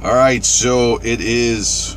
All right, so it is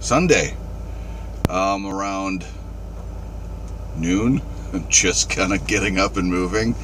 Sunday, um, around noon. I'm just kind of getting up and moving.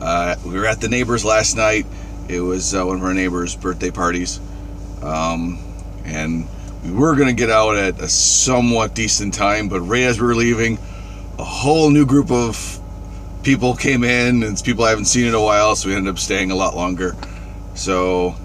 Uh, we were at the neighbors last night. It was uh, one of our neighbors' birthday parties, um, and we were gonna get out at a somewhat decent time, but right as we were leaving, a whole new group of people came in, and it's people I haven't seen in a while, so we ended up staying a lot longer. So,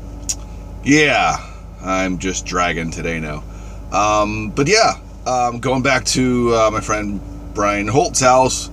yeah, I'm just dragging today now. Um, but yeah, um, going back to uh, my friend Brian Holt's house,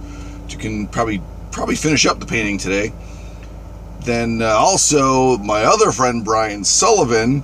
you can probably probably finish up the painting today. Then uh, also my other friend Brian Sullivan,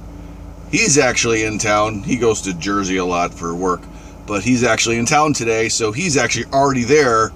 he's actually in town. He goes to Jersey a lot for work, but he's actually in town today, so he's actually already there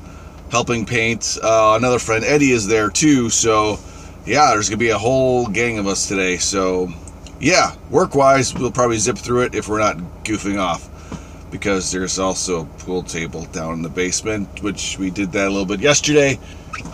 helping paint. Uh, another friend Eddie is there too, so yeah, there's gonna be a whole gang of us today. So yeah, work-wise, we'll probably zip through it if we're not goofing off. Because there's also a pool table down in the basement, which we did that a little bit yesterday,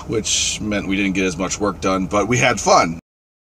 which meant we didn't get as much work done, but we had fun.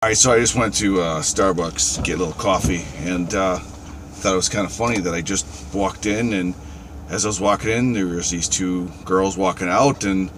All right, so I just went to uh, Starbucks to get a little coffee, and uh, thought it was kind of funny that I just walked in, and as I was walking in, there was these two girls walking out, and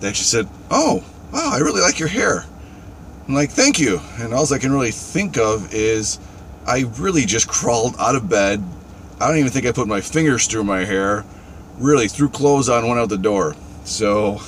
then she said, "Oh, wow, I really like your hair." I'm like, thank you. And all I can really think of is I really just crawled out of bed. I don't even think I put my fingers through my hair. Really threw clothes on, went out the door. So,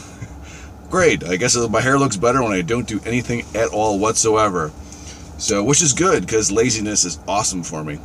great. I guess my hair looks better when I don't do anything at all whatsoever. So, which is good because laziness is awesome for me.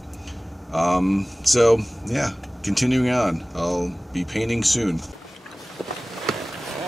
Um, so, yeah, continuing on. I'll be painting soon.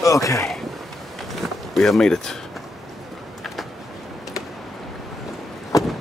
Okay. We have made it.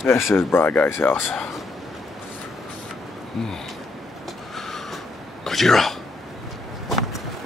This is Bry Guy's house. Hmm. Kojira.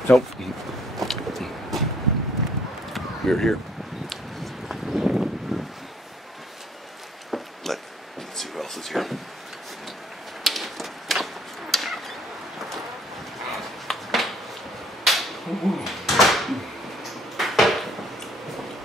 Nope. We're here. Let, let's see who else is here.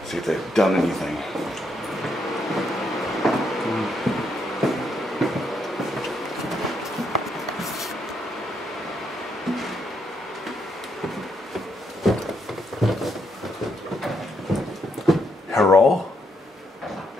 See if they've done anything.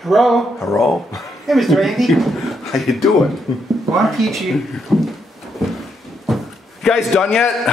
Hello? Hello? Hey, Mr. Andy. How you doing? well, I'm Peachy. You guys done yet?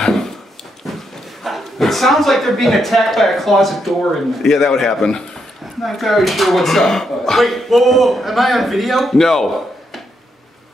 It sounds like they're being attacked by a closet door and Yeah, that would happen. I'm not very sure what's up. but- Wait, whoa, whoa, whoa. Am I on video? No.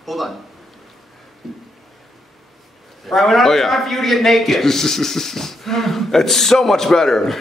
Hold on. Right, we're not Oh, yeah. trying for you to get naked. That's so much better.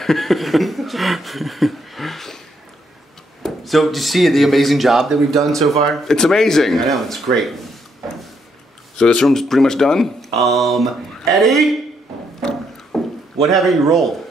So, do you see the amazing job that we've done so far? It's amazing. I know, it's great. So this room's pretty much done? Um, Eddie? What haven't you rolled?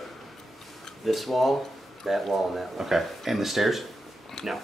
This wall, that wall, and that wall. Okay. And the stairs? No.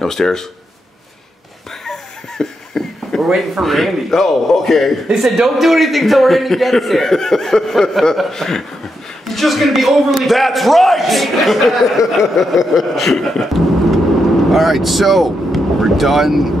No stairs. We're waiting for Randee. Oh, okay. He said, don't do anything till Randee gets here. He's just gonna be overly. That's right! All right, so we're done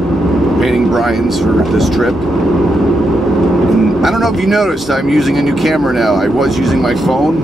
painting Brian's for this trip. And I don't know if you noticed, I'm using a new camera now. I was using my phone,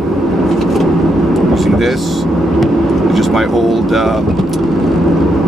using this, just my old uh,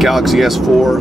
Galaxy S4.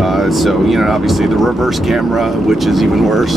Uh, so, you know, obviously the reverse camera, which is even worse.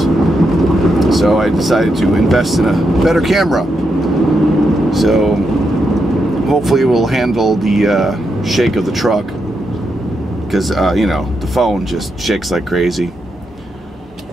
So I decided to invest in a better camera. So hopefully will handle the uh, shake of the truck because uh, you know the phone just shakes like crazy.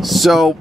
So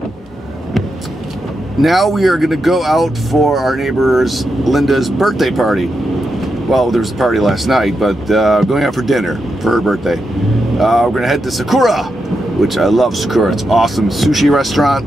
now we are going to go out for our neighbor's Linda's birthday party. Well, there was a party last night, but uh, going out for dinner for her birthday. Uh, we're to head to Sakura, which I love Sakura. It's awesome sushi restaurant.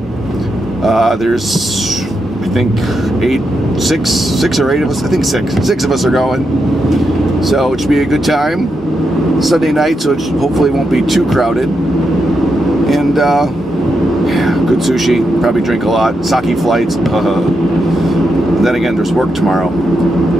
Uh, there's, think, eight, six, six or eight of us. I think six. Six of us are going. So it should be a good time. Sunday night, so it hopefully won't be too crowded. And uh, good sushi. Probably drink a lot. Sake flights. Uh, then again, there's work tomorrow.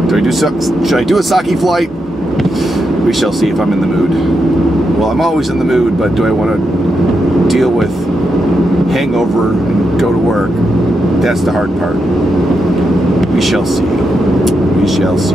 Do I do should I do a sake flight? We shall see if I'm in the mood. Well, I'm always in the mood, but do I want to deal with hangover and go to work? That's the hard part. We shall see. We shall see.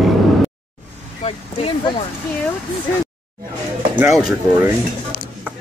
Now it's recording.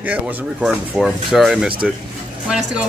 Yeah, it wasn't recording before. Sorry, I missed it. Want us to go?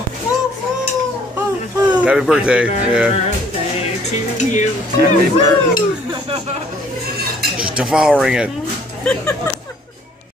Happy birthday. Yeah. Birthday to you. Happy birthday. Just devouring it.